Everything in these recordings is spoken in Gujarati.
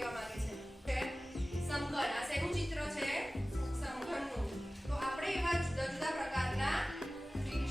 કહેવા માંગે છે. સમઘન આ શેનું ચિત્ર છે સમઘનનું તો આપણે એવા જુદા જુદા પ્રકારના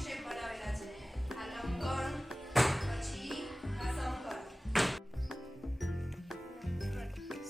શેપ બનાવેલા છે. આ લંબઘન પછી આ સમઘન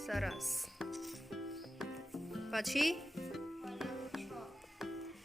સરસ. પછી?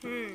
હમ.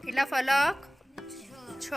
કેટલા ફલક? છ.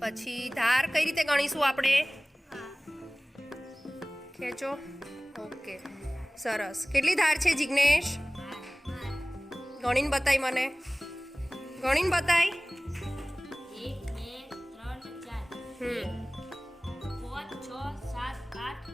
પછી ધાર કઈ રીતે ગણીશું આપણે? ખેંચો? ઓકે. સરસ. કેટલી ધાર છે જિજ્ઞેશ ગણીને બતાય મને. ગણીને બતાય. એક બે ત્રણ ચાર હમ. પાંચ છ સાત આઠ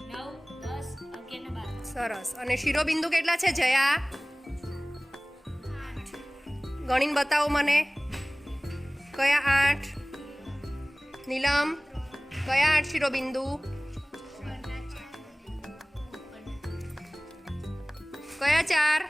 નવ દસ અગિયાર ને બાર સરસ. અને શિરોબિંદુ કેટલા છે, જયા? ગણીને બતાવો મને. કયા આઠ? નીલમ. કયા આઠ શિરોબિંદુ? કયા ચાર?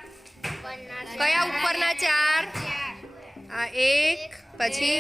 કયા ઉપરના ચાર? આ એક પછી?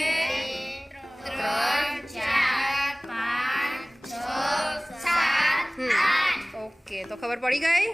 ઓકે તો ખબર પડી ગઈ?